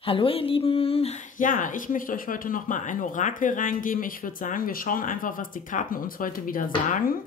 Hallo ihr Lieben, ja, ich möchte euch heute nochmal ein Orakel reingeben. Ich würde sagen, wir schauen einfach, was die Karten uns heute wieder sagen.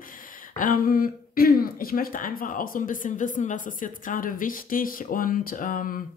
Ähm, ich möchte einfach auch so ein bisschen wissen, was ist jetzt gerade wichtig und ähm,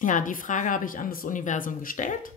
ja, die Frage habe ich an das Universum gestellt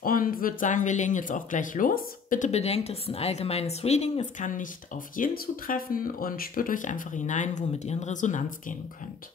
und würde sagen, wir legen jetzt auch gleich los. Bitte bedenkt, es ist ein allgemeines Reading, es kann nicht auf jeden zutreffen und spürt euch einfach hinein, womit ihr in Resonanz gehen könnt.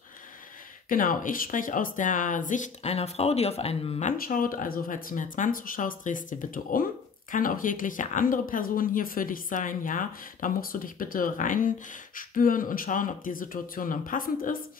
Genau, ich spreche aus der Sicht einer Frau, die auf einen Mann schaut. Also falls du mir als Mann zuschaust, drehst du bitte um. Kann auch jegliche andere Person hier für dich sein, ja. Da musst du dich bitte reinspüren und schauen, ob die Situation dann passend ist.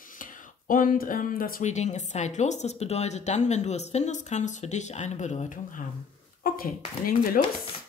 Und ähm, das Reading ist zeitlos. Das bedeutet dann, wenn du es findest, kann es für dich eine Bedeutung haben. Okay, legen wir los.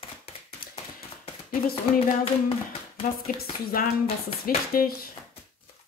Liebes Universum, was gibt es zu sagen? Was ist wichtig?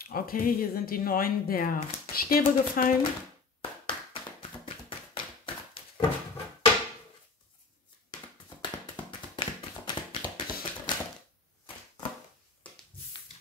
Okay, hier sind die neuen der Stäbe gefallen.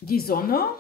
Die Sonne,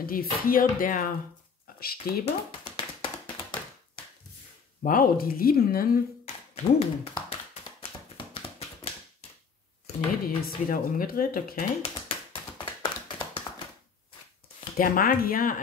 die vier der Stäbe. Wow, die Liebenden. Uh. Ne, die ist wieder umgedreht, okay. Der Magier,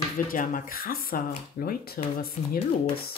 es wird ja immer krasser. Leute, was ist denn hier los?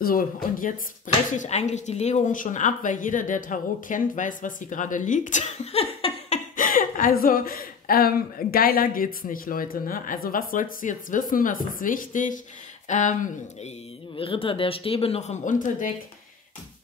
So, und jetzt breche ich eigentlich die Legung schon ab, weil jeder, der Tarot kennt, weiß, was hier gerade liegt. also, ähm, geiler geht's nicht, Leute. Ne? Also, was sollst du jetzt wissen? Was ist wichtig? Ähm, Ritter der Stäbe noch im Unterdeck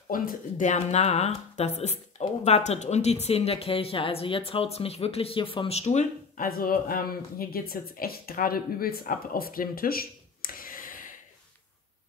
und der Nah, das ist, oh, wartet, und die Zehn der Kelche. Also jetzt haut es mich wirklich hier vom Stuhl. Also ähm, hier geht es jetzt echt gerade übelst ab auf dem Tisch.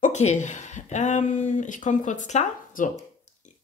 Okay, ähm, ich komme kurz klar. So,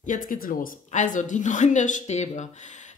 jetzt geht's los. Also die Neun der Stäbe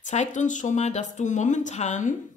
zeigt uns schon mal, dass du momentan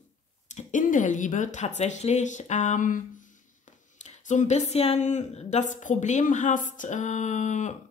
in der Liebe tatsächlich... Ähm, so ein bisschen das Problem hast, äh,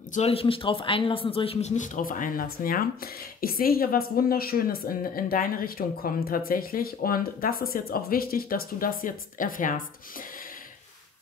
soll ich mich drauf einlassen, soll ich mich nicht drauf einlassen, ja? Ich sehe hier was Wunderschönes in, in deine Richtung kommen tatsächlich und das ist jetzt auch wichtig, dass du das jetzt erfährst.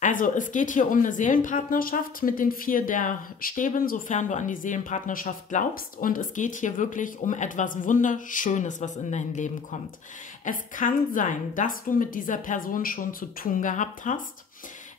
Also es geht hier um eine Seelenpartnerschaft mit den vier der Stäben, sofern du an die Seelenpartnerschaft glaubst. Und es geht hier wirklich um etwas Wunderschönes, was in dein Leben kommt. Es kann sein, dass du mit dieser Person schon zu tun gehabt hast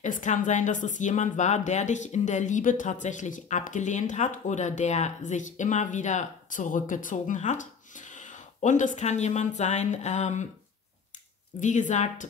es kann sein, dass es jemand war, der dich in der Liebe tatsächlich abgelehnt hat oder der sich immer wieder zurückgezogen hat. Und es kann jemand sein, ähm, wie gesagt,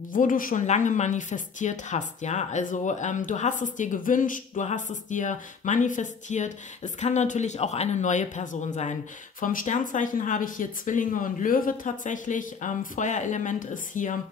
wo du schon lange manifestiert hast, ja. Also ähm, du hast es dir gewünscht, du hast es dir manifestiert. Es kann natürlich auch eine neue Person sein. Vom Sternzeichen habe ich hier Zwillinge und Löwe tatsächlich. Ähm, Feuerelement ist hier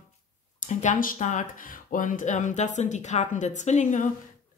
ganz stark. Und ähm, das sind die Karten der Zwillinge.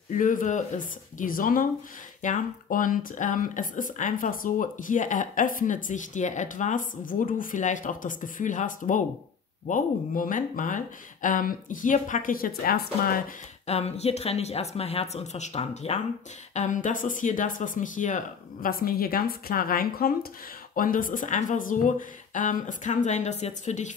Löwe ist die Sonne. Ja, und ähm, es ist einfach so, hier eröffnet sich dir etwas, wo du vielleicht auch das Gefühl hast, wow, wow, Moment mal, ähm, hier packe ich jetzt erstmal, ähm, hier trenne ich erstmal Herz und Verstand, ja. Ähm, das ist hier das, was mich hier, was mir hier ganz klar reinkommt. Und es ist einfach so, ähm, es kann sein, dass jetzt für dich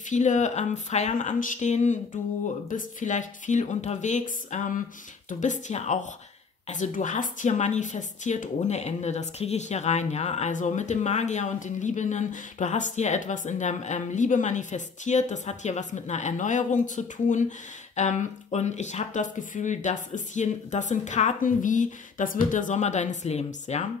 viele ähm, Feiern anstehen. Du bist vielleicht viel unterwegs. Ähm, du bist ja auch, also du hast hier manifestiert ohne Ende. Das kriege ich hier rein, ja. Also mit dem Magier und den Liebenden, du hast hier etwas in der ähm, Liebe manifestiert. Das hat hier was mit einer Erneuerung zu tun. Ähm, und ich habe das Gefühl, das ist hier, das sind Karten wie, das wird der Sommer deines Lebens, ja.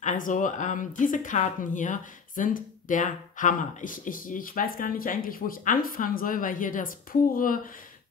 Also ähm, diese Karten hier sind der Hammer. Ich, ich, ich weiß gar nicht eigentlich, wo ich anfangen soll, weil hier das pure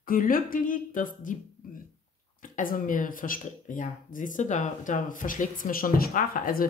Glück liegt, dass die, also mir verspricht, ja, siehst du, da, da verschlägt es mir schon die Sprache. Also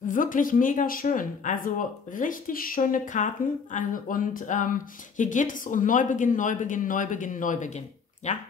wirklich mega schön. Also richtig schöne Karten. Also, und ähm, hier geht es um Neubeginn, Neubeginn, Neubeginn, Neubeginn. Ja.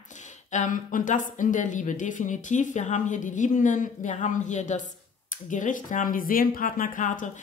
Ähm, und das in der Liebe, definitiv. Wir haben hier die Liebenden, wir haben hier das Gericht, wir haben die Seelenpartnerkarte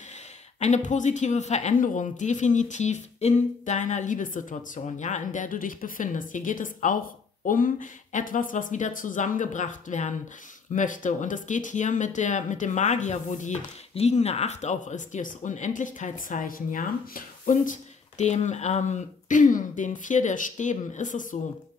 eine positive Veränderung definitiv in deiner Liebessituation, ja, in der du dich befindest. Hier geht es auch um etwas, was wieder zusammengebracht werden möchte. Und es geht hier mit, der, mit dem Magier, wo die liegende Acht auch ist, das Unendlichkeitszeichen, ja. Und dem, ähm, den vier der Stäben ist es so.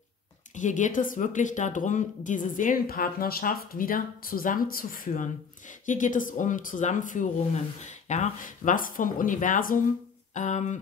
Hier geht es wirklich darum, diese Seelenpartnerschaft wieder zusammenzuführen. Hier geht es um Zusammenführungen, ja, was vom Universum ähm,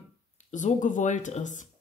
so gewollt ist.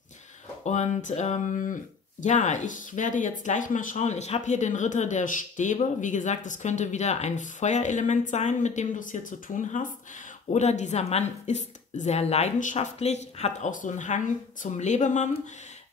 Und ähm, ja, ich werde jetzt gleich mal schauen. Ich habe hier den Ritter der Stäbe. Wie gesagt, es könnte wieder ein Feuerelement sein, mit dem du es hier zu tun hast. Oder dieser Mann ist sehr leidenschaftlich, hat auch so einen Hang zum Lebemann,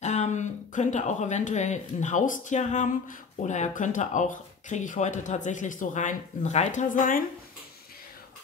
ähm, könnte auch eventuell ein Haustier haben oder er könnte auch, kriege ich heute tatsächlich so rein, ein Reiter sein.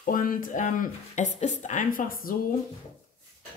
Und ähm, es ist einfach so,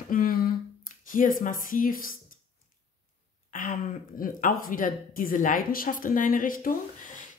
mh, mm, hier ist massivst ähm, auch wieder diese Leidenschaft in deine Richtung.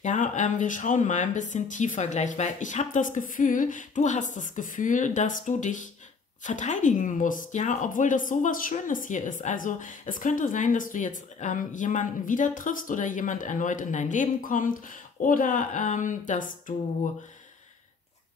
Ja, ähm, wir schauen mal ein bisschen tiefer gleich, weil ich habe das Gefühl, du hast das Gefühl, dass du dich verteidigen musst, ja, obwohl das so was Schönes hier ist. Also es könnte sein, dass du jetzt ähm, jemanden wieder triffst oder jemand erneut in dein Leben kommt oder ähm, dass du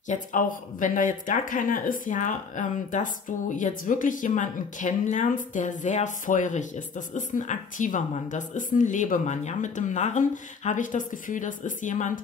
jetzt auch, wenn da jetzt gar keiner ist, ja, ähm, dass du jetzt wirklich jemanden kennenlernst, der sehr feurig ist. Das ist ein aktiver Mann, das ist ein Lebemann, ja. Mit dem Narren habe ich das Gefühl, das ist jemand,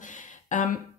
ähm,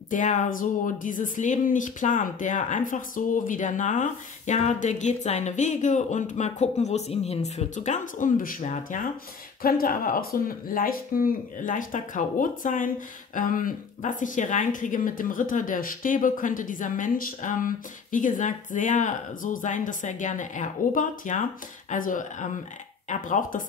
der so dieses Leben nicht plant, der einfach so wie der Nah, ja, der geht seine Wege und mal gucken, wo es ihn hinführt. So ganz unbeschwert, ja. Könnte aber auch so ein leichten, leichter Chaot sein. Ähm, was ich hier reinkriege mit dem Ritter der Stäbe, könnte dieser Mensch, ähm, wie gesagt, sehr so sein, dass er gerne erobert, ja. Also ähm, er braucht das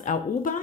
Erobern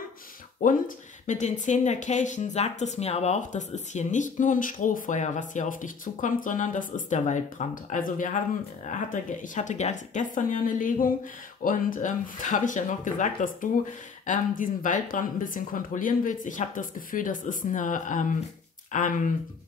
und mit den Zehen der Kelchen sagt es mir aber auch, das ist hier nicht nur ein Strohfeuer, was hier auf dich zukommt, sondern das ist der Waldbrand. Also wir haben, hatte, ich hatte gestern ja eine Legung und ähm, da habe ich ja noch gesagt, dass du ähm, diesen Waldbrand ein bisschen kontrollieren willst. Ich habe das Gefühl, das ist eine ähm,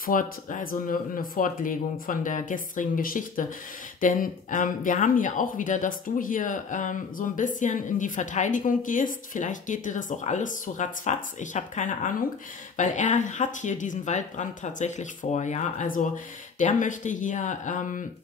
Fort, also eine, eine, Fortlegung von der gestrigen Geschichte. Denn ähm, wir haben hier auch wieder, dass du hier ähm, so ein bisschen in die Verteidigung gehst. Vielleicht geht dir das auch alles zu ratzfatz. Ich habe keine Ahnung, weil er hat hier diesen Waldbrand tatsächlich vor. Ja, also der möchte hier, ähm,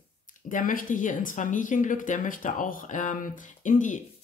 der möchte hier ins Familienglück, der möchte auch ähm, in die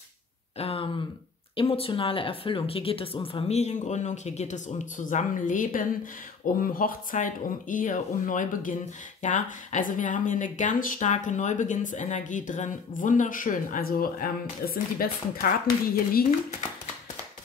ähm, emotionale Erfüllung. Hier geht es um Familiengründung, hier geht es um Zusammenleben, um Hochzeit, um Ehe, um Neubeginn. Ja, also wir haben hier eine ganz starke Neubeginnsenergie drin. Wunderschön. Also ähm, es sind die besten Karten, die hier liegen.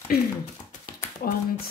Und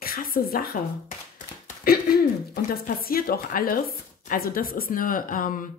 krasse Sache. Und das passiert auch alles. Also das ist eine, ähm,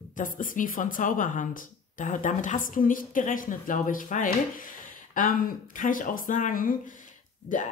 das ist wie von Zauberhand. Da, damit hast du nicht gerechnet, glaube ich, weil, ähm, kann ich auch sagen,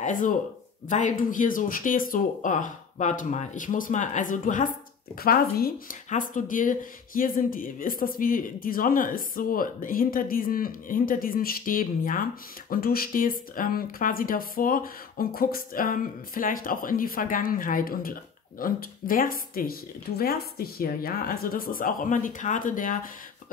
also, weil du hier so stehst, so, oh, warte mal, ich muss mal, also du hast quasi, hast du dir, hier sind die, ist das wie, die Sonne ist so hinter diesen, hinter diesen Stäben, ja, und du stehst ähm, quasi davor und guckst ähm, vielleicht auch in die Vergangenheit und und wehrst dich, du wehrst dich hier, ja, also das ist auch immer die Karte der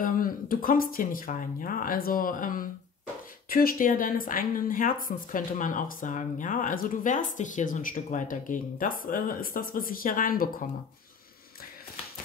ähm, du kommst hier nicht rein, ja, also ähm, Türsteher deines eigenen Herzens, könnte man auch sagen, ja, also du wehrst dich hier so ein Stück weit dagegen. Das äh, ist das, was ich hier reinbekomme.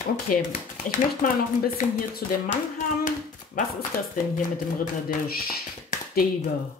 Okay, ich möchte mal noch ein bisschen hier zu dem Mann haben. Was ist das denn hier mit dem Ritter der Stäbe?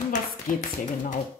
Um was geht es hier genau?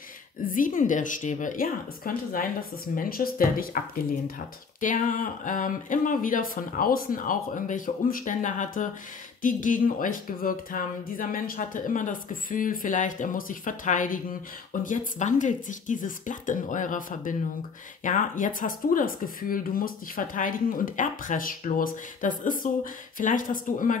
Sieben der Stäbe. Ja, es könnte sein, dass es ein Mensch ist, der dich abgelehnt hat. Der ähm, immer wieder von außen auch irgendwelche Umstände hatte, die gegen euch gewirkt haben. Dieser Mensch hatte immer das Gefühl, vielleicht er muss sich verteidigen. Und jetzt wandelt sich dieses Blatt in eurer Verbindung. Ja, jetzt hast du das Gefühl, du musst dich verteidigen und er prescht los. Das ist so, vielleicht hast du immer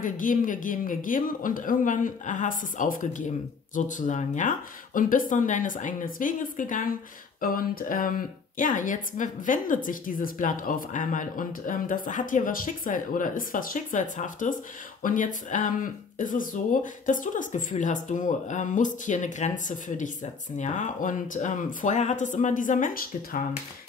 gegeben, gegeben, gegeben und irgendwann hast es aufgegeben, sozusagen, ja. Und bist dann deines eigenen Weges gegangen. Und ähm, ja, jetzt wendet sich dieses Blatt auf einmal. Und ähm, das hat hier was Schicksal oder ist was Schicksalshaftes. Und jetzt ähm, ist es so, dass du das Gefühl hast, du äh, musst hier eine Grenze für dich setzen, ja? Und ähm, vorher hat es immer dieser Mensch getan,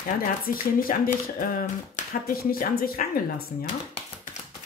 ja, der hat sich hier nicht an dich, ähm, hat dich nicht an sich rangelassen, ja.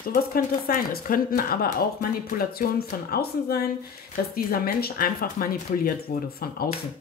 Sowas könnte es sein. Es könnten aber auch Manipulationen von außen sein, dass dieser Mensch einfach manipuliert wurde von außen.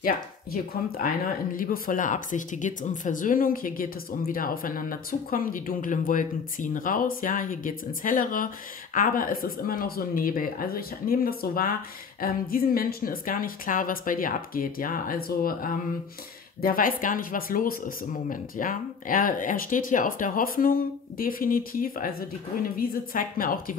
Ja, hier kommt einer in liebevoller Absicht. Hier geht es um Versöhnung, hier geht es um wieder aufeinander zukommen. Die dunklen Wolken ziehen raus, ja, hier geht es ins Hellere, aber es ist immer noch so Nebel. Also ich nehme das so wahr, ähm, diesen Menschen ist gar nicht klar, was bei dir abgeht, ja. Also ähm, der weiß gar nicht, was los ist im Moment, ja. Er, er steht hier auf der Hoffnung, definitiv. Also die grüne Wiese zeigt mir auch die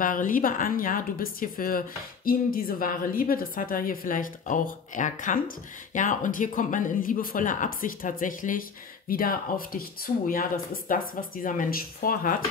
wahre Liebe an, ja. Du bist hier für ihn diese wahre Liebe, das hat er hier vielleicht auch erkannt, ja. Und hier kommt man in liebevoller Absicht tatsächlich wieder auf dich zu, ja. Das ist das, was dieser Mensch vorhat.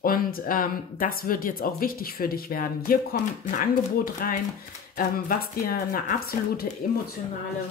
Und ähm, das wird jetzt auch wichtig für dich werden. Hier kommt ein Angebot rein, ähm, was dir eine absolute emotionale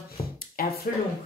Erfüllung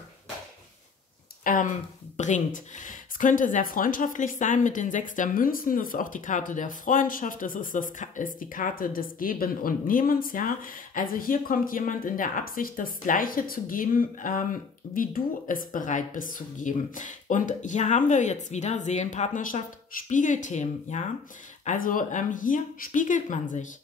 ähm, bringt. Es könnte sehr freundschaftlich sein mit den Sechs der Münzen. Das ist auch die Karte der Freundschaft. Das ist, das ist die Karte des Geben und Nehmens. Ja, also hier kommt jemand in der Absicht, das Gleiche zu geben, ähm, wie du es bereit bist zu geben. Und hier haben wir jetzt wieder Seelenpartnerschaft, Spiegelthemen. Ja, also ähm, hier spiegelt man sich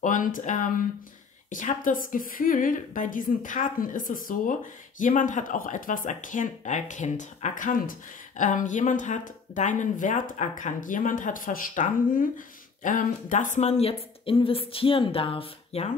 und ähm, ich habe das Gefühl, bei diesen Karten ist es so, jemand hat auch etwas erkennt, erkennt erkannt. Ähm, jemand hat deinen Wert erkannt. Jemand hat verstanden, ähm, dass man jetzt investieren darf, ja,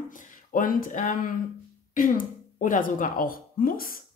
und ähm, oder sogar auch muss,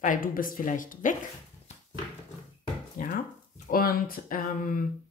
weil du bist vielleicht weg, ja, und ähm,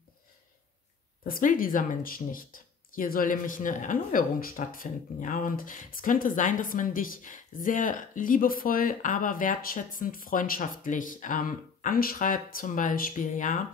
das will dieser Mensch nicht. Hier soll nämlich eine Erneuerung stattfinden, ja. Und es könnte sein, dass man dich sehr liebevoll, aber wertschätzend, freundschaftlich ähm, anschreibt, zum Beispiel, ja.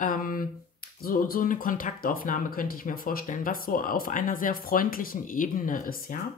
Ähm, so, so eine Kontaktaufnahme könnte ich mir vorstellen, was so auf einer sehr freundlichen Ebene ist, ja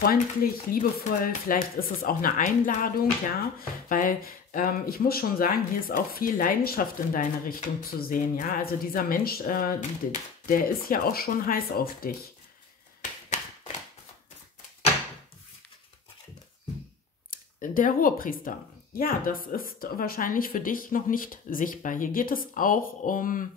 freundlich, liebevoll. Vielleicht ist es auch eine Einladung, ja, weil ähm, ich muss schon sagen, hier ist auch viel Leidenschaft in deine Richtung zu sehen, ja. Also dieser Mensch, äh, der ist ja auch schon heiß auf dich. Der Hohepriester. Ja, das ist wahrscheinlich für dich noch nicht sichtbar. Hier geht es auch um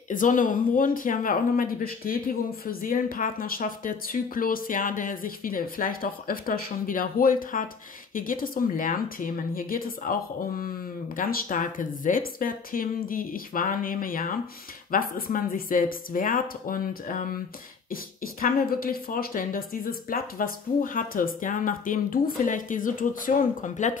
Sonne und Mond, hier haben wir auch nochmal die Bestätigung für Seelenpartnerschaft, der Zyklus, ja, der sich wieder, vielleicht auch öfter schon wiederholt hat. Hier geht es um Lernthemen, hier geht es auch um ganz starke Selbstwertthemen, die ich wahrnehme, ja. Was ist man sich selbst wert? Und ähm, ich, ich kann mir wirklich vorstellen, dass dieses Blatt, was du hattest, ja, nachdem du vielleicht die Situation komplett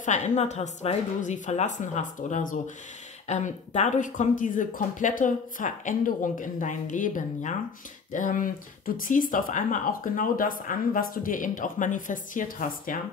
verändert hast, weil du sie verlassen hast oder so, ähm, dadurch kommt diese komplette Veränderung in dein Leben, ja. Ähm, du ziehst auf einmal auch genau das an, was du dir eben auch manifestiert hast, ja.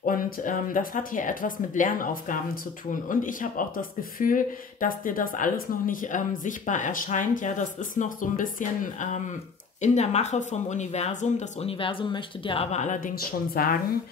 Und ähm, das hat hier etwas mit Lernaufgaben zu tun. Und ich habe auch das Gefühl, dass dir das alles noch nicht ähm, sichtbar erscheint. Ja, das ist noch so ein bisschen ähm, in der Mache vom Universum. Das Universum möchte dir aber allerdings schon sagen,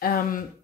ähm,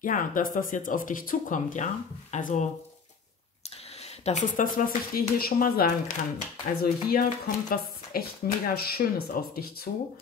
ja, dass das jetzt auf dich zukommt, ja. Also das ist das, was ich dir hier schon mal sagen kann. Also hier kommt was echt mega Schönes auf dich zu.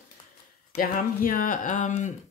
Wir haben hier ähm,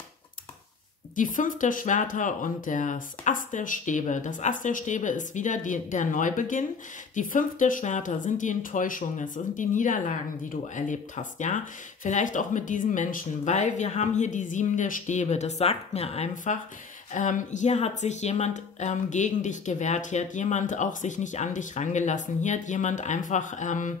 die fünf der Schwerter und das Ast der Stäbe. Das Ast der Stäbe ist wieder die, der Neubeginn. Die fünf der Schwerter sind die Enttäuschungen, es sind die Niederlagen, die du erlebt hast, ja. Vielleicht auch mit diesen Menschen, weil wir haben hier die sieben der Stäbe. Das sagt mir einfach, ähm, hier hat sich jemand ähm, gegen dich gewehrt, hier hat jemand auch sich nicht an dich rangelassen, hier hat jemand einfach, ähm,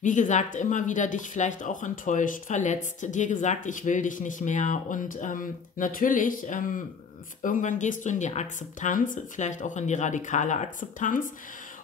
wie gesagt, immer wieder dich vielleicht auch enttäuscht, verletzt, dir gesagt, ich will dich nicht mehr. Und ähm, natürlich, ähm, irgendwann gehst du in die Akzeptanz, vielleicht auch in die radikale Akzeptanz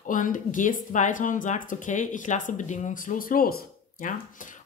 und gehst weiter und sagst, okay, ich lasse bedingungslos los. Ja,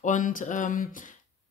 und ähm,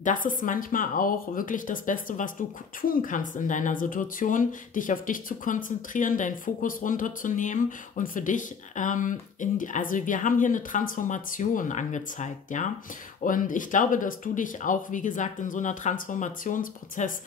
das ist manchmal auch wirklich das Beste, was du tun kannst in deiner Situation, dich auf dich zu konzentrieren, deinen Fokus runterzunehmen und für dich, ähm, in die, also wir haben hier eine Transformation angezeigt, ja. Und ich glaube, dass du dich auch, wie gesagt, in so einer Transformationsprozess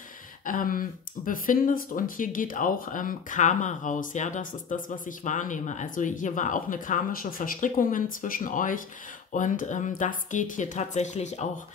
ähm, befindest und hier geht auch ähm, Karma raus, ja, das ist das, was ich wahrnehme. Also hier war auch eine karmische Verstrickung zwischen euch und ähm, das geht hier tatsächlich auch raus.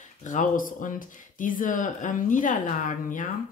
Und diese ähm, Niederlagen, ja,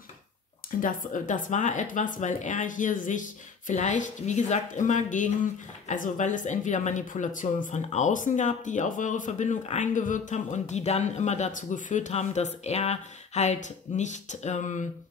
das, das war etwas, weil er hier sich vielleicht, wie gesagt, immer gegen, also weil es entweder Manipulationen von außen gab, die auf eure Verbindung eingewirkt haben und die dann immer dazu geführt haben, dass er halt nicht, ähm,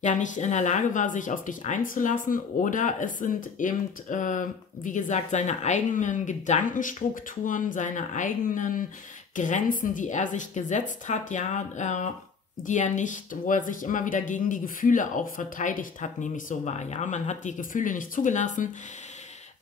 ja, nicht in der Lage war, sich auf dich einzulassen. Oder es sind eben, äh, wie gesagt, seine eigenen Gedankenstrukturen, seine eigenen Grenzen, die er sich gesetzt hat, ja, äh, die er nicht, wo er sich immer wieder gegen die Gefühle auch verteidigt hat, nämlich so war. Ja, man hat die Gefühle nicht zugelassen.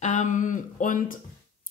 Ähm, und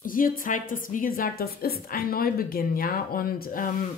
hier zeigt es, wie gesagt, das ist ein Neubeginn, ja. Und ähm,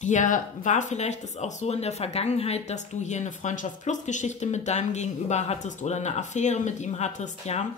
hier war vielleicht es auch so in der Vergangenheit, dass du hier eine Freundschaft plus Geschichte mit deinem Gegenüber hattest oder eine Affäre mit ihm hattest, ja.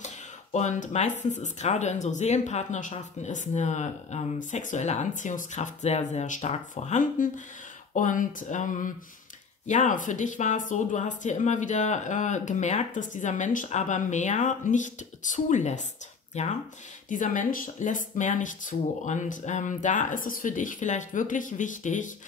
Und meistens ist gerade in so Seelenpartnerschaften ist eine ähm, sexuelle Anziehungskraft sehr, sehr stark vorhanden. Und ähm, ja, für dich war es so, du hast hier immer wieder äh, gemerkt, dass dieser Mensch aber mehr nicht zulässt. Ja, dieser Mensch lässt mehr nicht zu. Und ähm, da ist es für dich vielleicht wirklich wichtig,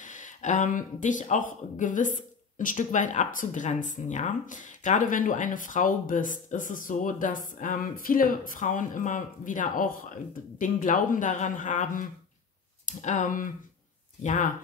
ähm, dich auch gewiss ein Stück weit abzugrenzen, ja. Gerade wenn du eine Frau bist, ist es so, dass ähm, viele Frauen immer wieder auch den Glauben daran haben, ähm, ja,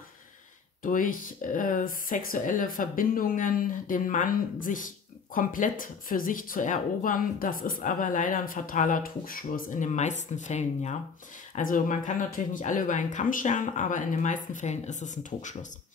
durch äh, sexuelle Verbindungen den Mann sich komplett für sich zu erobern. Das ist aber leider ein fataler Trugschluss in den meisten Fällen, ja. Also man kann natürlich nicht alle über einen Kamm scheren, aber in den meisten Fällen ist es ein Trugschluss.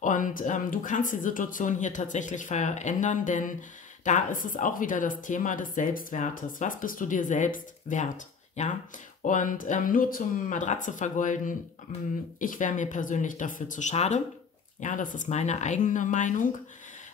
Und ähm, du kannst die Situation hier tatsächlich verändern, denn da ist es auch wieder das Thema des Selbstwertes. Was bist du dir selbst wert? Ja, und ähm, nur zum Matratze vergolden, ähm, ich wäre mir persönlich dafür zu schade. Ja, das ist meine eigene Meinung.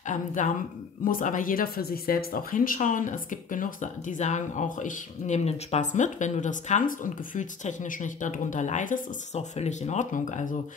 Ähm, da muss aber jeder für sich selbst auch hinschauen. Es gibt genug, die sagen auch, ich nehme den Spaß mit. Wenn du das kannst und gefühlstechnisch nicht darunter leidest, ist es auch völlig in Ordnung. Also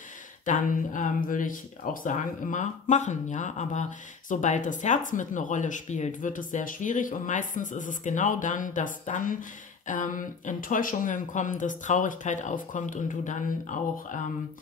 dann ähm, würde ich auch sagen, immer machen, ja. Aber sobald das Herz mit einer Rolle spielt, wird es sehr schwierig und meistens ist es genau dann, dass dann ähm, Enttäuschungen kommen, dass Traurigkeit aufkommt und du dann auch ähm,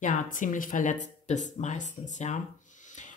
ja ziemlich verletzt bist meistens, ja.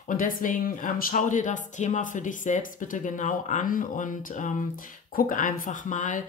Und deswegen ähm, schau dir das Thema für dich selbst bitte genau an und ähm, guck einfach mal,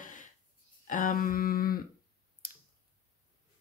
ähm,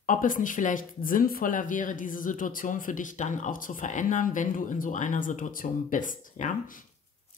ob es nicht vielleicht sinnvoller wäre, diese Situation für dich dann auch zu verändern, wenn du in so einer Situation bist, ja.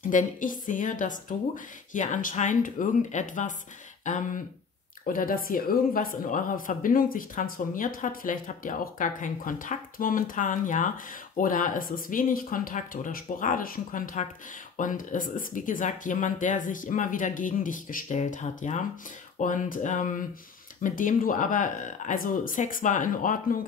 Denn ich sehe, dass du hier anscheinend irgendetwas ähm, oder dass hier irgendwas in eurer Verbindung sich transformiert hat. Vielleicht habt ihr auch gar keinen Kontakt momentan, ja, oder es ist wenig Kontakt oder sporadischen Kontakt und es ist, wie gesagt, jemand, der sich immer wieder gegen dich gestellt hat, ja, und ähm, mit dem du aber, also Sex war in Ordnung,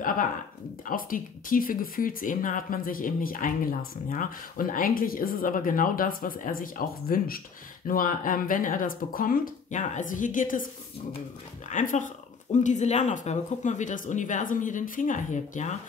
aber auf die tiefe Gefühlsebene hat man sich eben nicht eingelassen, ja. Und eigentlich ist es aber genau das, was er sich auch wünscht. Nur ähm, wenn er das bekommt, ja, also hier geht es einfach um diese Lernaufgabe. Guck mal, wie das Universum hier den Finger hebt, ja.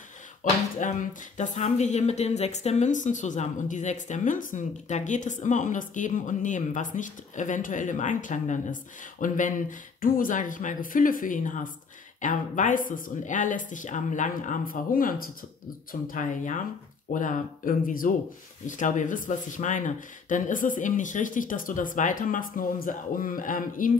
Und ähm, das haben wir hier mit den sechs der Münzen zusammen. Und die sechs der Münzen, da geht es immer um das Geben und Nehmen, was nicht eventuell im Einklang dann ist. Und wenn du, sage ich mal, Gefühle für ihn hast, er weiß es und er lässt dich am langen Arm verhungern zu, zu, zum Teil, ja, oder irgendwie so. Ich glaube, ihr wisst, was ich meine. Dann ist es eben nicht richtig, dass du das weitermachst, nur um, um ähm, ihm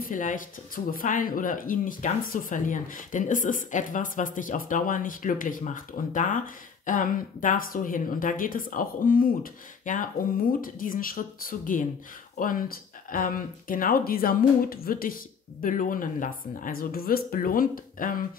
vielleicht zu gefallen oder ihn nicht ganz zu verlieren. Denn es ist etwas, was dich auf Dauer nicht glücklich macht. Und da ähm, darfst du hin. Und da geht es auch um Mut. Ja, um Mut, diesen Schritt zu gehen. Und ähm, genau dieser Mut wird dich belohnen lassen. Also du wirst belohnt, ähm,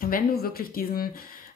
wenn du wirklich diesen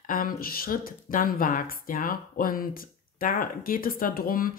ähm, Schritt dann wagst, ja. Und da geht es darum,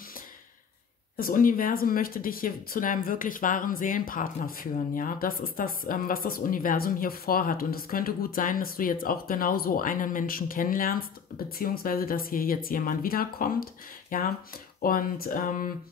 das Universum möchte dich hier zu deinem wirklich wahren Seelenpartner führen, ja. Das ist das, ähm, was das Universum hier vorhat. Und es könnte gut sein, dass du jetzt auch genau so einen Menschen kennenlernst, beziehungsweise dass hier jetzt jemand wiederkommt, ja. Und ähm,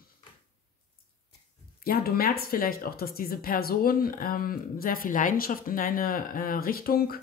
ja, du merkst vielleicht auch, dass diese Person ähm, sehr viel Leidenschaft in deine äh, Richtung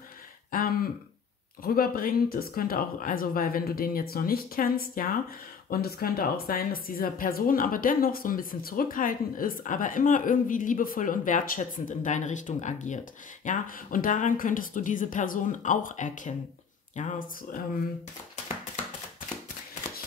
ähm, rüberbringt. Es könnte auch, also weil wenn du den jetzt noch nicht kennst, ja, und es könnte auch sein, dass dieser Person aber dennoch so ein bisschen zurückhaltend ist, aber immer irgendwie liebevoll und wertschätzend in deine Richtung agiert. Ja, und daran könntest du diese Person auch erkennen. Ja, es, ähm,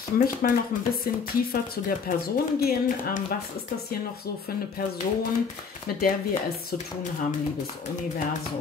ich möchte mal noch ein bisschen tiefer zu der Person gehen. Ähm, was ist das hier noch so für eine Person, mit der wir es zu tun haben, liebes Universum?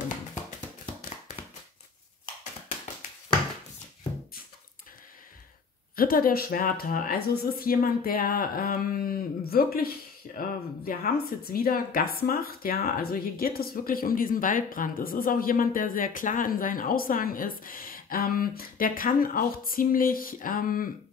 Ritter der Schwerter. Also es ist jemand, der ähm, wirklich, äh, wir haben es jetzt wieder, Gas macht. Ja, also hier geht es wirklich um diesen Waldbrand. Es ist auch jemand, der sehr klar in seinen Aussagen ist. Ähm, der kann auch ziemlich ähm,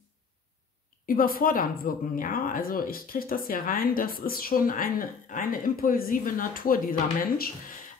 überfordernd wirken. Ja, also ich kriege das hier rein. Das ist schon eine, eine impulsive Natur, dieser Mensch.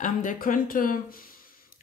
Ähm, der könnte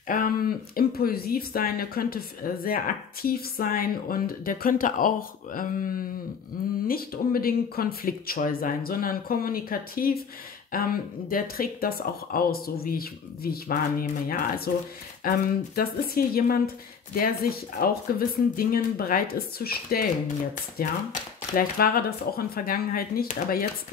ähm, impulsiv sein, der könnte äh, sehr aktiv sein und der könnte auch ähm, nicht unbedingt konfliktscheu sein, sondern kommunikativ. Ähm, der trägt das auch aus, so wie ich, wie ich wahrnehme. Ja, also ähm, das ist hier jemand, der sich auch gewissen Dingen bereit ist zu stellen jetzt. Ja, vielleicht war er das auch in Vergangenheit nicht, aber jetzt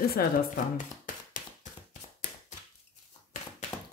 ist er das dann.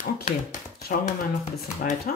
Okay. Schauen wir mal noch ein bisschen weiter.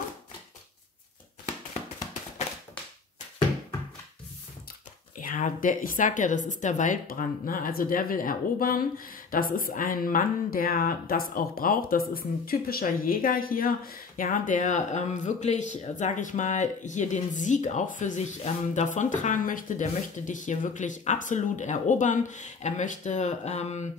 Ja, der, ich sag ja, das ist der Waldbrand, ne? Also der will erobern. Das ist ein Mann, der das auch braucht. Das ist ein typischer Jäger hier, ja, der ähm, wirklich, sage ich mal, hier den Sieg auch für sich ähm, davontragen möchte. Der möchte dich hier wirklich absolut erobern. Er möchte ähm,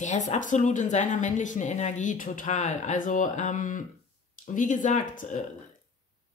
der ist absolut in seiner männlichen Energie total. Also, ähm, wie gesagt, äh,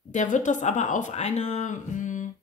der wird das aber auf eine, hm,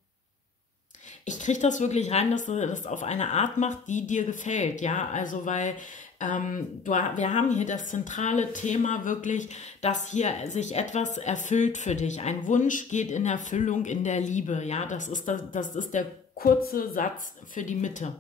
ich kriege das wirklich rein, dass er das auf eine Art macht, die dir gefällt, ja, also weil ähm, du, wir haben hier das zentrale Thema wirklich, dass hier sich etwas erfüllt für dich. Ein Wunsch geht in Erfüllung in der Liebe, ja, das ist, das, das ist der kurze Satz für die Mitte.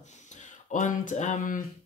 Und ähm,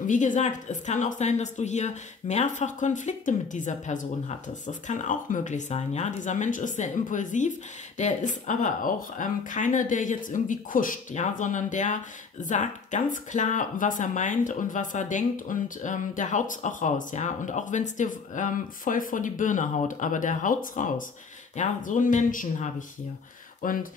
wie gesagt, es kann auch sein, dass du hier mehrfach Konflikte mit dieser Person hattest. Das kann auch möglich sein, ja. Dieser Mensch ist sehr impulsiv, der ist aber auch ähm, keiner, der jetzt irgendwie kuscht, ja, sondern der sagt ganz klar, was er meint und was er denkt und ähm, der haut's auch raus, ja. Und auch wenn es dir ähm, voll vor die Birne haut, aber der haut's raus. Ja, so einen Menschen habe ich hier. Und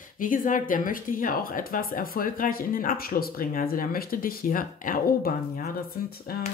wie gesagt, der möchte hier auch etwas erfolgreich in den Abschluss bringen. Also der möchte dich hier erobern. Ja, das sind, äh,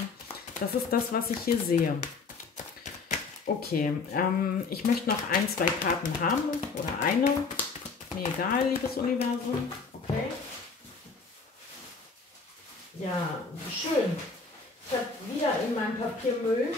das ist das, was ich hier sehe. Okay, ähm, ich möchte noch ein, zwei Karten haben oder eine. Mir egal, liebes Universum. Okay. Ja, schön. Ich habe wieder in meinem Papiermüll.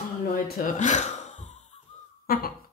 Oh, Leute.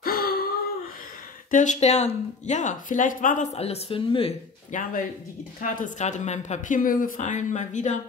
Der Stern. Ja, vielleicht war das alles für einen Müll. Ja, weil die Karte ist gerade in meinem Papiermüll gefallen, mal wieder.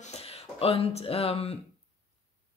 Und ähm,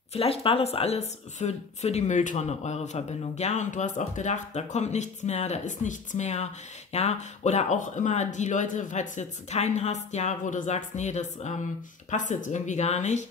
vielleicht war das alles für, für die Mülltonne, eure Verbindung. Ja, und du hast auch gedacht, da kommt nichts mehr, da ist nichts mehr. Ja, oder auch immer die Leute, falls du jetzt keinen hast, ja, wo du sagst, nee, das ähm, passt jetzt irgendwie gar nicht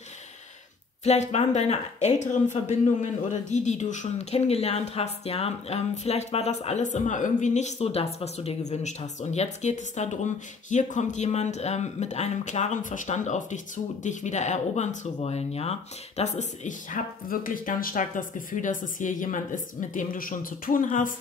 Vielleicht waren deine älteren Verbindungen oder die, die du schon kennengelernt hast, ja, ähm, vielleicht war das alles immer irgendwie nicht so das, was du dir gewünscht hast. Und jetzt geht es darum, hier kommt jemand ähm, mit einem klaren Verstand auf dich zu, dich wieder erobern zu wollen, ja. Das ist, ich habe wirklich ganz stark das Gefühl, dass es hier jemand ist, mit dem du schon zu tun hast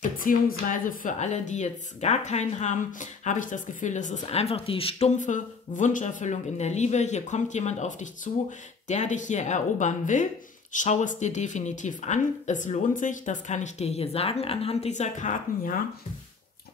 beziehungsweise für alle, die jetzt gar keinen haben, habe ich das Gefühl, es ist einfach die stumpfe Wunscherfüllung in der Liebe. Hier kommt jemand auf dich zu, der dich hier erobern will. Schau es dir definitiv an. Es lohnt sich, das kann ich dir hier sagen anhand dieser Karten, ja.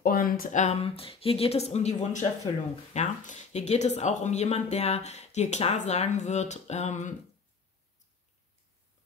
Und ähm, hier geht es um die Wunscherfüllung, ja. Hier geht es auch um jemand, der dir klar sagen wird, ähm,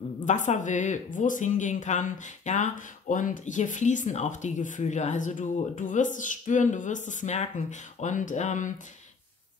was er will, wo es hingehen kann, ja, und hier fließen auch die Gefühle, also du, du wirst es spüren, du wirst es merken und ähm,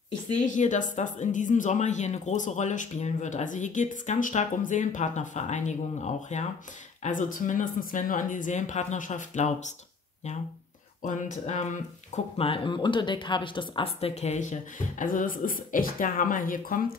ich sehe hier, dass das in diesem Sommer hier eine große Rolle spielen wird. Also hier geht es ganz stark um Seelenpartnervereinigungen auch, ja. Also zumindest, wenn du an die Seelenpartnerschaft glaubst, ja. Und ähm, guckt mal, im Unterdeck habe ich das Ast der Kelche. Also das ist echt der Hammer. Hier kommt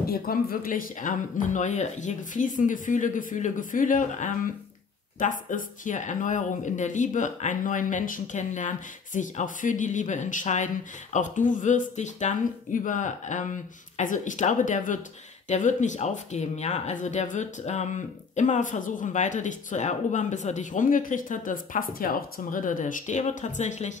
hier kommt wirklich ähm, eine neue, hier fließen Gefühle, Gefühle, Gefühle. Ähm, das ist hier Erneuerung in der Liebe, einen neuen Menschen kennenlernen, sich auch für die Liebe entscheiden. Auch du wirst dich dann über, ähm, also ich glaube, der wird der wird nicht aufgeben, ja. Also der wird ähm, immer versuchen, weiter dich zu erobern, bis er dich rumgekriegt hat. Das passt ja auch zum Ritter der Stäbe tatsächlich,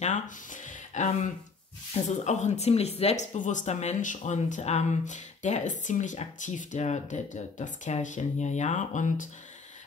ja. Ähm, das ist auch ein ziemlich selbstbewusster Mensch und ähm, der ist ziemlich aktiv, der, der, der, das Kerlchen hier, ja. Und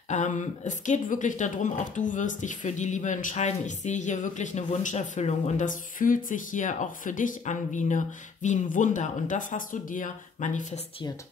ähm, es geht wirklich darum, auch du wirst dich für die Liebe entscheiden. Ich sehe hier wirklich eine Wunscherfüllung und das fühlt sich hier auch für dich an wie, eine, wie ein Wunder und das hast du dir manifestiert.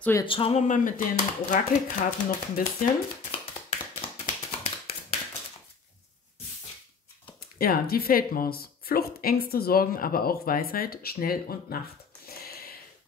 So, jetzt schauen wir mal mit den Orakelkarten noch ein bisschen. Ja, die Feldmaus. Flucht, Ängste, Sorgen, aber auch Weisheit, schnell und Nacht.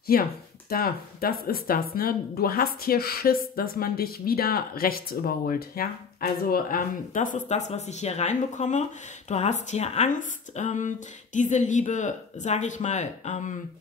Hier, da, das ist das. Ne? Du hast hier Schiss, dass man dich wieder rechts überholt. Ja, also ähm, das ist das, was ich hier reinbekomme. Du hast hier Angst, ähm, diese Liebe, sage ich mal, ähm,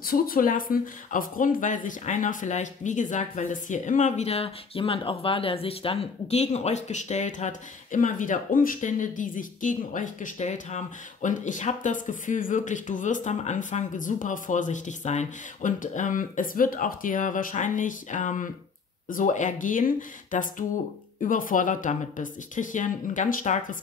zuzulassen, aufgrund, weil sich einer vielleicht, wie gesagt, weil es hier immer wieder jemand auch war, der sich dann gegen euch gestellt hat, immer wieder Umstände, die sich gegen euch gestellt haben. Und ich habe das Gefühl wirklich, du wirst am Anfang super vorsichtig sein. Und ähm, es wird auch dir wahrscheinlich ähm, so ergehen, dass du überfordert damit bist. Ich kriege hier ein ganz starkes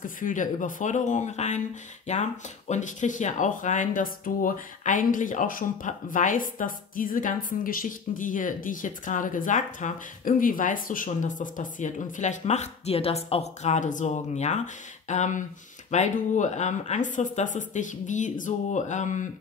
Gefühl der Überforderung rein, ja, und ich kriege hier auch rein, dass du eigentlich auch schon weißt, dass diese ganzen Geschichten, die hier, die ich jetzt gerade gesagt habe, irgendwie weißt du schon, dass das passiert und vielleicht macht dir das auch gerade Sorgen, ja, ähm, weil du ähm, Angst hast, dass es dich wie so ähm,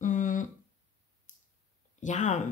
mm, ja,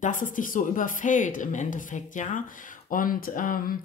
dass es dich so überfällt im Endeffekt, ja. Und ähm,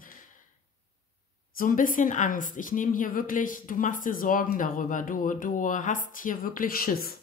so ein bisschen Angst. Ich nehme hier wirklich, du machst dir Sorgen darüber. Du, du hast hier wirklich Schiss.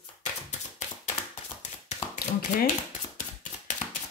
Okay?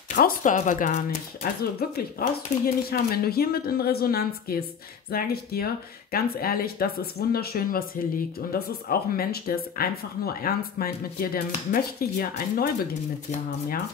Brauchst du aber gar nicht. Also wirklich, brauchst du hier nicht haben. Wenn du hier mit in Resonanz gehst, sage ich dir ganz ehrlich, das ist wunderschön, was hier liegt. Und das ist auch ein Mensch, der es einfach nur ernst meint mit dir. Der möchte hier einen Neubeginn mit dir haben, ja?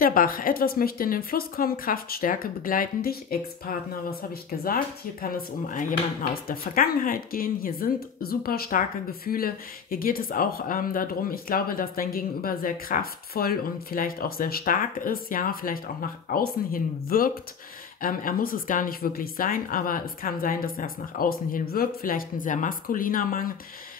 Der Bach. Etwas möchte in den Fluss kommen, Kraft, Stärke begleiten dich, Ex-Partner. Was habe ich gesagt? Hier kann es um jemanden aus der Vergangenheit gehen. Hier sind super starke Gefühle. Hier geht es auch ähm, darum, ich glaube, dass dein Gegenüber sehr kraftvoll und vielleicht auch sehr stark ist. Ja, vielleicht auch nach außen hin wirkt. Ähm, er muss es gar nicht wirklich sein, aber es kann sein, dass er es nach außen hin wirkt. Vielleicht ein sehr maskuliner Mann.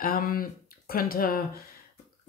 Ähm, könnte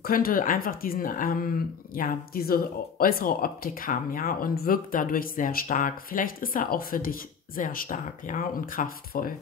könnte einfach diesen, ähm, ja, diese äußere Optik haben, ja, und wirkt dadurch sehr stark. Vielleicht ist er auch für dich sehr stark, ja, und kraftvoll.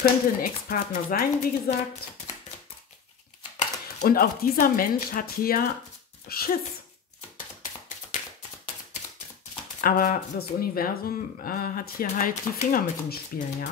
Könnte ein Ex-Partner sein, wie gesagt. Und auch dieser Mensch hat hier Schiss. Aber das Universum äh, hat hier halt die Finger mit im Spiel, ja.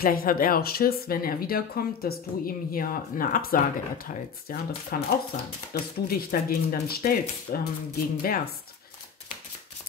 Vielleicht hat er auch Schiss, wenn er wiederkommt, dass du ihm hier eine Absage erteilst. Ja, das kann auch sein, dass du dich dagegen dann stellst, ähm, gegen wehrst.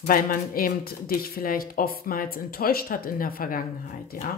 Weil man eben dich vielleicht oftmals enttäuscht hat in der Vergangenheit, ja.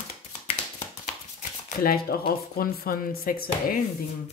Vielleicht auch aufgrund von sexuellen Dingen.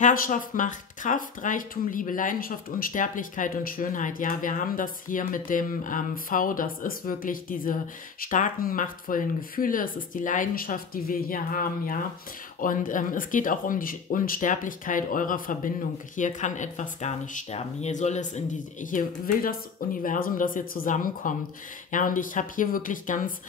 Herrschaft, Macht, Kraft, Reichtum, Liebe, Leidenschaft, Unsterblichkeit und Schönheit. Ja, wir haben das hier mit dem ähm, V. Das ist wirklich diese starken, machtvollen Gefühle. Es ist die Leidenschaft, die wir hier haben, ja. Und ähm, es geht auch um die Unsterblichkeit eurer Verbindung. Hier kann etwas gar nicht sterben. Hier soll es in die, hier will das Universum, dass ihr zusammenkommt. Ja, und ich habe hier wirklich ganz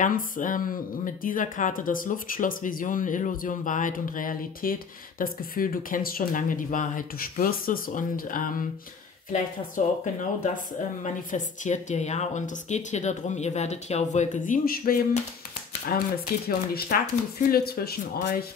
ganz ähm, mit dieser Karte das Luftschloss Visionen, Illusion, Wahrheit und Realität. Das Gefühl, du kennst schon lange die Wahrheit, du spürst es und ähm, vielleicht hast du auch genau das ähm, manifestiert dir, ja. Und es geht hier darum, ihr werdet hier auf Wolke 7 schweben. Ähm, es geht hier um die starken Gefühle zwischen euch.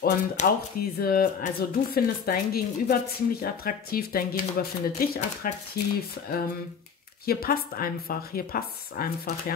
Und auch diese, also du findest dein Gegenüber ziemlich attraktiv, dein Gegenüber findet dich attraktiv. Ähm, hier passt einfach, hier passt es einfach, ja.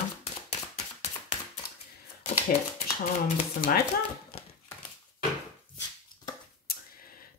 Okay, schauen wir mal ein bisschen weiter.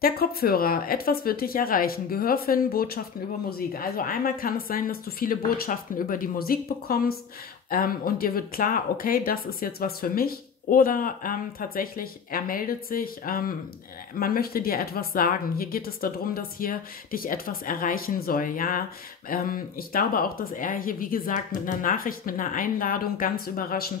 Der Kopfhörer, etwas wird dich erreichen. Gehör finden, Botschaften über Musik. Also einmal kann es sein, dass du viele Botschaften über die Musik bekommst ähm, und dir wird klar, okay, das ist jetzt was für mich. Oder ähm, tatsächlich, er meldet sich, ähm, man möchte dir etwas sagen. Hier geht es darum, dass hier dich etwas erreichen soll. Ja, ähm, ich glaube auch, dass er hier, wie gesagt, mit einer Nachricht, mit einer Einladung ganz überraschend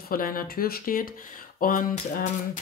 vor deiner Tür steht. Und ähm,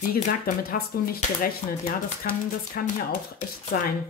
wie gesagt, damit hast du nicht gerechnet. Ja, das kann, das kann hier auch echt sein.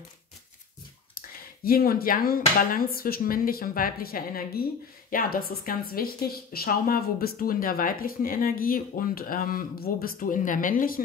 Yin und Yang, Balance zwischen männlich und weiblicher Energie. Ja, das ist ganz wichtig. Schau mal, wo bist du in der weiblichen Energie und ähm, wo bist du in der männlichen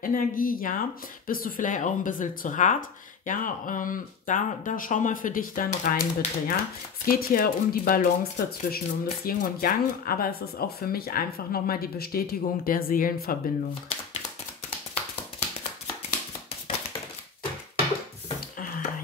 Energie? Ja, bist du vielleicht auch ein bisschen zu hart? Ja, ähm, da, da schau mal für dich dann rein, bitte. Ja, es geht hier um die Balance dazwischen, um das Yin und Yang, aber es ist auch für mich einfach nochmal die Bestätigung der Seelenverbindung.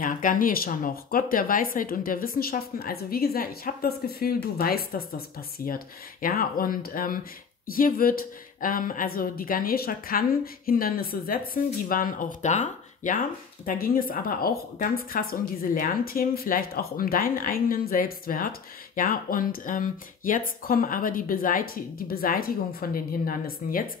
Ja, Ganesha noch, Gott der Weisheit und der Wissenschaften. Also wie gesagt, ich habe das Gefühl, du weißt, dass das passiert. Ja, und ähm, hier wird, ähm, also die Ganesha kann Hindernisse setzen, die waren auch da. Ja, da ging es aber auch ganz krass um diese Lernthemen, vielleicht auch um deinen eigenen Selbstwert. Ja, und ähm, jetzt kommen aber die, Beseitig die Beseitigung von den Hindernissen. Jetzt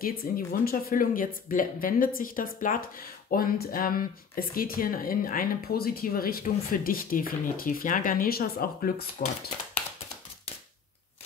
geht es in die Wunscherfüllung, jetzt wendet sich das Blatt und ähm, es geht hier in eine positive Richtung für dich definitiv. Ja, Ganesha ist auch Glücksgott.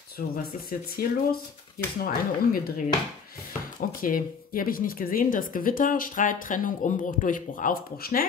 So, was ist jetzt hier los? Hier ist noch eine umgedreht. Okay, die habe ich nicht gesehen. Das Gewitter, Streit, Trennung, Umbruch, Durchbruch, Aufbruch, schnell.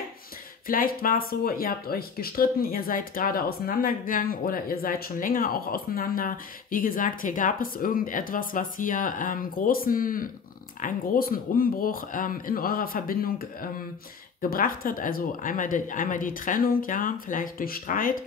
Vielleicht war es so, ihr habt euch gestritten, ihr seid gerade auseinandergegangen oder ihr seid schon länger auch auseinander. Wie gesagt, hier gab es irgendetwas, was hier ähm, großen einen großen Umbruch ähm, in eurer Verbindung ähm, gebracht hat. Also einmal die, einmal die Trennung, ja, vielleicht durch Streit.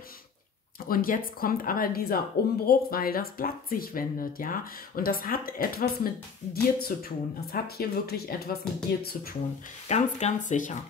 Und jetzt kommt aber dieser Umbruch, weil das Blatt sich wendet, ja. Und das hat etwas mit dir zu tun. Das hat hier wirklich etwas mit dir zu tun. Ganz, ganz sicher.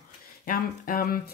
Ja, ähm,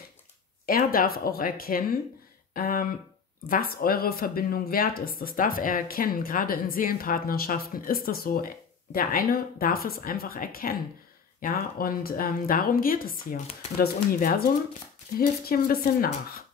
er darf auch erkennen, ähm, was eure Verbindung wert ist. Das darf er erkennen. Gerade in Seelenpartnerschaften ist das so der eine darf es einfach erkennen. Ja, und ähm, darum geht es hier. Und das Universum hilft hier ein bisschen nach.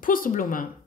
Pusteblume.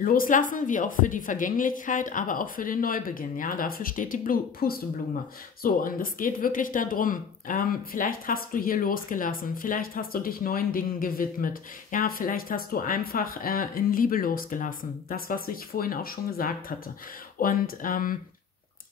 Loslassen, wie auch für die Vergänglichkeit, aber auch für den Neubeginn. Ja, dafür steht die Blu Pusteblume. So, und es geht wirklich darum, ähm, vielleicht hast du hier losgelassen, vielleicht hast du dich neuen Dingen gewidmet. Ja, vielleicht hast du einfach äh, in Liebe losgelassen. Das, was ich vorhin auch schon gesagt hatte. Und ähm,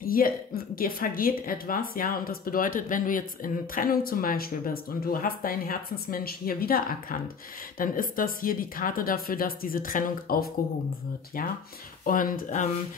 hier vergeht etwas, ja, und das bedeutet, wenn du jetzt in Trennung zum Beispiel bist und du hast deinen Herzensmensch hier wiedererkannt, dann ist das hier die Karte dafür, dass diese Trennung aufgehoben wird, ja. Und ähm,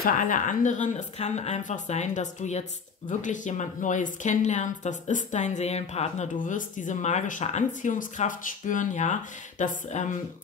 für alle anderen, es kann einfach sein, dass du jetzt wirklich jemand Neues kennenlernst. Das ist dein Seelenpartner. Du wirst diese magische Anziehungskraft spüren, ja. Das ähm,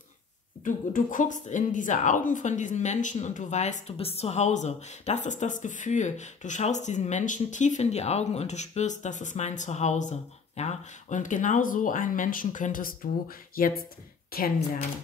du, du guckst in diese Augen von diesen Menschen und du weißt, du bist zu Hause. Das ist das Gefühl. Du schaust diesen Menschen tief in die Augen und du spürst, das ist mein Zuhause. Ja, und genau so einen Menschen könntest du jetzt kennenlernen.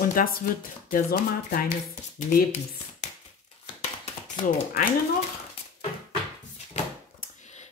Und das wird der Sommer deines Lebens. So, eine noch.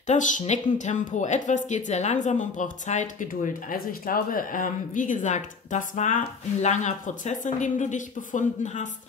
Das Schneckentempo, etwas geht sehr langsam und braucht Zeit, Geduld. Also ich glaube, ähm, wie gesagt, das war ein langer Prozess, in dem du dich befunden hast.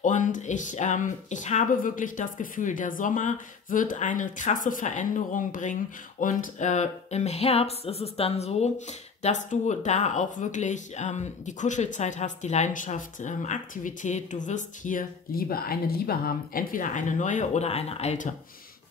Und ich, ähm, ich habe wirklich das Gefühl, der Sommer wird eine krasse Veränderung bringen. Und äh, im Herbst ist es dann so, dass du da auch wirklich ähm, die Kuschelzeit hast, die Leidenschaft, ähm, Aktivität. Du wirst hier Liebe, eine Liebe haben. Entweder eine neue oder eine alte.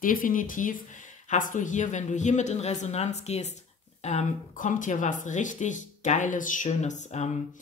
Definitiv hast du hier, wenn du hiermit in Resonanz gehst, ähm, kommt hier was richtig Geiles, Schönes ähm,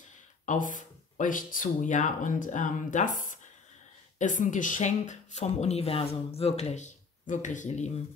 auf euch zu, ja. Und ähm, das ist ein Geschenk vom Universum, wirklich, wirklich, ihr Lieben.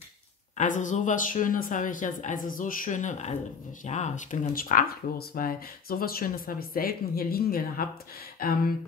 Also sowas Schönes habe ich jetzt, also so schöne, also ja, ich bin ganz sprachlos, weil sowas Schönes habe ich selten hier liegen gehabt. Ähm,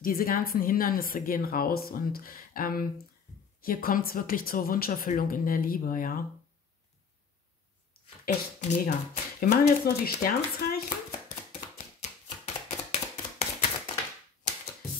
diese ganzen Hindernisse gehen raus und ähm, hier kommt es wirklich zur Wunscherfüllung in der Liebe, ja. Echt mega. Wir machen jetzt noch die Sternzeichen.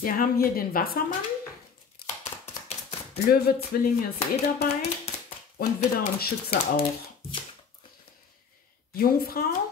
Wir haben hier den Wassermann. Löwe, Zwillinge ist eh dabei. Und Widder und Schütze auch. Jungfrau.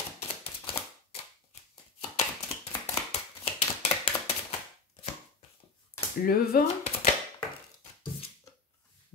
Löwe.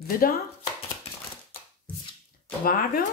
Widder, Waage,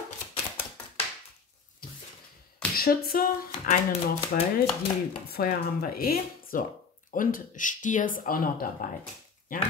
Schütze, eine noch, weil die Feuer haben wir eh. So, und Stier ist auch noch dabei. Ja,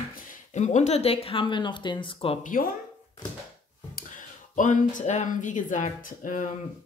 im Unterdeck haben wir noch den Skorpion. Und ähm, wie gesagt, ähm,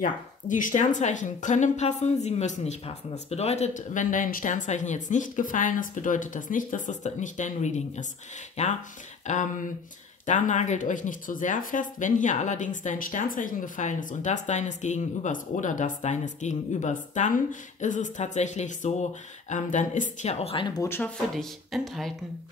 ja, die Sternzeichen können passen, sie müssen nicht passen. Das bedeutet, wenn dein Sternzeichen jetzt nicht gefallen ist, bedeutet das nicht, dass das nicht dein Reading ist. Ja, ähm, da nagelt euch nicht zu sehr fest. Wenn hier allerdings dein Sternzeichen gefallen ist und das deines Gegenübers oder das deines Gegenübers, dann ist es tatsächlich so, ähm, dann ist hier auch eine Botschaft für dich enthalten.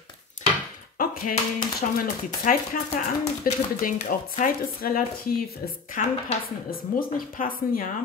Okay, schauen wir noch die Zeitkarte an. Bitte bedenkt auch, Zeit ist relativ. Es kann passen, es muss nicht passen, ja.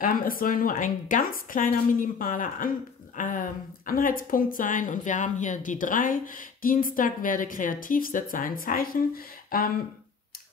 Ähm, es soll nur ein ganz kleiner, minimaler an, äh, Anhaltspunkt sein. Und wir haben hier die drei. Dienstag werde kreativ, setze ein Zeichen. Ähm,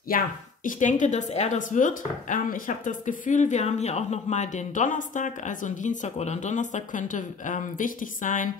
ja, ich denke, dass er das wird. Ähm, ich habe das Gefühl, wir haben hier auch nochmal den Donnerstag, also ein Dienstag oder ein Donnerstag könnte ähm, wichtig sein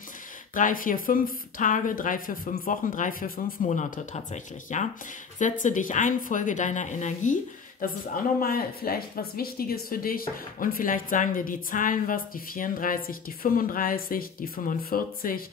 drei, vier, fünf Tage, drei, vier, fünf Wochen, drei, vier, fünf Monate tatsächlich, ja. Setze dich ein, folge deiner Energie. Das ist auch nochmal vielleicht was Wichtiges für dich und vielleicht sagen dir die Zahlen was, die 34, die 35, die 45,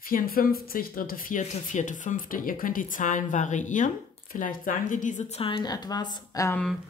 54, dritte, vierte, vierte, fünfte. Ihr könnt die Zahlen variieren. Vielleicht sagen dir diese Zahlen etwas. Ähm,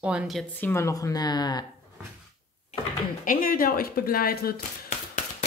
und jetzt ziehen wir noch eine, einen Engel, der euch begleitet.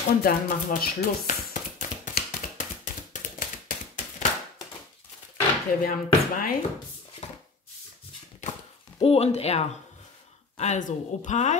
Und dann machen wir Schluss. Okay, wir haben zwei. O und R. Also Opal.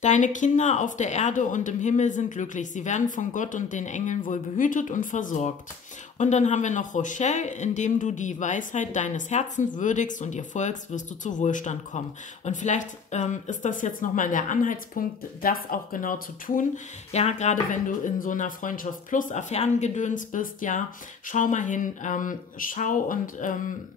Deine Kinder auf der Erde und im Himmel sind glücklich. Sie werden von Gott und den Engeln wohl behütet und versorgt. Und dann haben wir noch Rochelle, indem du die Weisheit deines Herzens würdigst und ihr folgst, wirst du zu Wohlstand kommen. Und vielleicht ähm, ist das jetzt nochmal der Anhaltspunkt, das auch genau zu tun. Ja, gerade wenn du in so einer Freundschaft plus Affärengedöns bist, ja, schau mal hin, ähm, schau und ähm,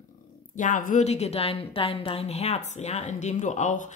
ja, würdige dein, dein, dein Herz, ja, indem du auch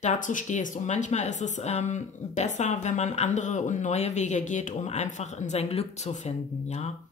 dazu stehst. Und manchmal ist es ähm, besser, wenn man andere und neue Wege geht, um einfach in sein Glück zu finden, ja.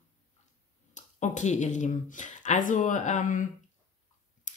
Okay, ihr Lieben. Also ähm,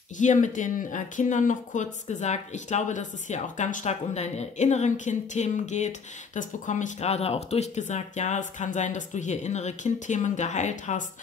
hier mit den äh, Kindern noch kurz gesagt, ich glaube, dass es hier auch ganz stark um deine inneren Kindthemen geht. Das bekomme ich gerade auch durchgesagt. Ja, es kann sein, dass du hier innere Kindthemen geheilt hast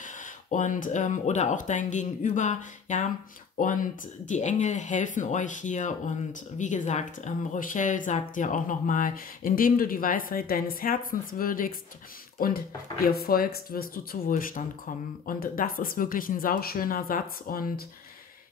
und ähm, oder auch dein Gegenüber, ja. Und die Engel helfen euch hier und wie gesagt, ähm, Rochelle sagt dir auch nochmal, indem du die Weisheit deines Herzens würdigst und ihr folgst, wirst du zu Wohlstand kommen. Und das ist wirklich ein sauschöner Satz. Und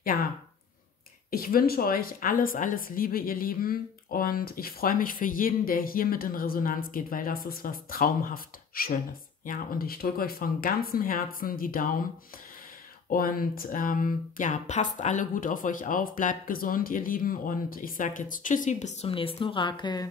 ja, ich wünsche euch alles, alles Liebe, ihr Lieben. Und ich freue mich für jeden, der hier mit in Resonanz geht, weil das ist was traumhaft Schönes. Ja, und ich drücke euch von ganzem Herzen die Daumen. Und ähm, ja, passt alle gut auf euch auf, bleibt gesund, ihr Lieben. Und ich sage jetzt Tschüssi, bis zum nächsten Orakel.